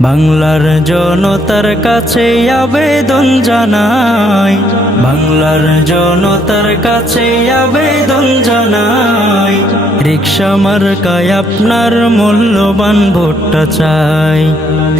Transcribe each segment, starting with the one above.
বাংলার জনতার কাছে আবেদন জানাই। বাংলার জনতার কাছে আবেদন জানাই। রিক্সা মার্কায় আপনার মূল্যবান ভোটটা চাই।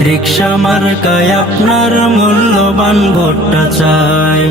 রিক্সা মার্কায় আপনার মূল্যবান ভোটটা চাই।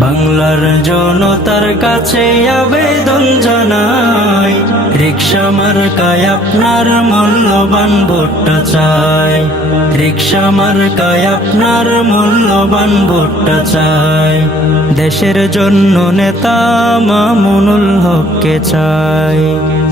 বাংলার জনতার কাছে আবেদন জানাই, রিক্সা মার্কায় আপনার মূল্যবান ভোটটা চাই। রিক্সা মার্কায় আপনার মূল্যবান ভোটটা চাই। দেশের জন্য নেতা মামুনুল হককে চাই।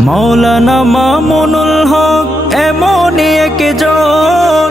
মৌলানা মামুনুল হক এমনই একজন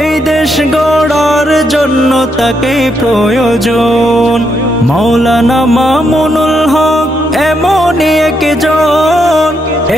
এই দেশ গড়ার জন্য তাকে প্রয়োজন। মৌলানা মামুনুল হক এমনই একজন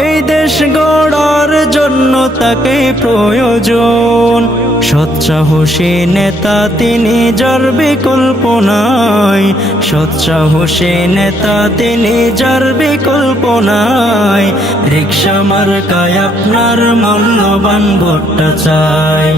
এই দেশ জন্য তাকে প্রয়োজন। সৎসাহসী নেতা তিনি যার বিকল্প নাই সৎসাহসী নেতা তিনি যার বিকল্প নাই রিক্সা মার্কায় আপনার মূল্যবান ভোটটা চাই।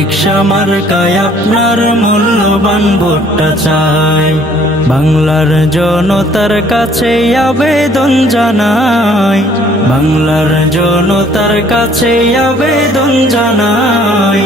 রিক্সা মার্কায় আপনার মূল্যবান ভোটটা চাই। বাংলার জনতার কাছে আবেদন জানাই। বাংলার জনতার কাছে আবেদন জানাই।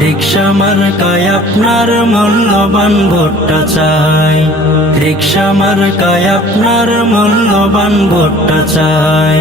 রিক্সা মার্কায় আপনার মূল্যবান ভোটটা চাই। রিক্সা মার্কায় আপনার মূল্যবান ভোটটা চাই।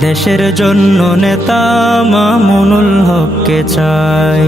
দেশের জন্য নেতা মামুনুল হককে চাই।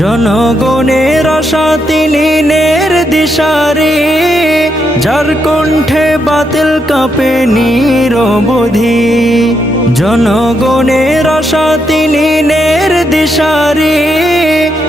জনগণের আশা তিনি নের দিশারে, যার কণ্ঠে বাতিল কাপে নিরবধি। জনগণের আশা তিনি নের দিশারে,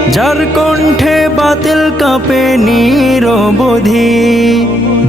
যার কণ্ঠে বাতিল কাপে নিরবধি।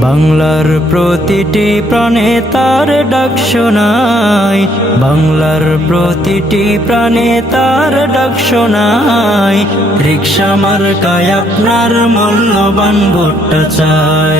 বাংলার প্রতিটি প্রাণে তার ডাক শোনাই বাংলার প্রতিটি প্রাণে তার ডাক শোনাই রিক্সা মার্কায় আপনার মূল্যবান ভোটটা চাই।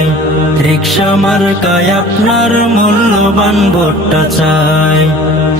রিক্সা মার্কায় আপনার মূল্যবান ভোটটা চাই।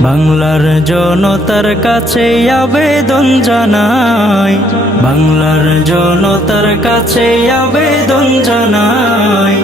বাংলার জনতার কাছে আবেদন জানাই। বাংলার জনতার কাছে আবেদন জানাই।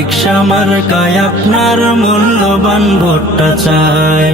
রিক্সা মার্কায় আপনার মূল্যবান ভোটটা চাই।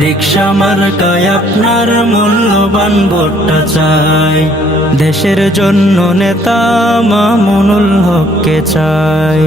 রিক্সামার মার্কায় আপনার মূল্যবান ভোটটা চাই। দেশের জন্য নেতা মামুনুল হককে চাই।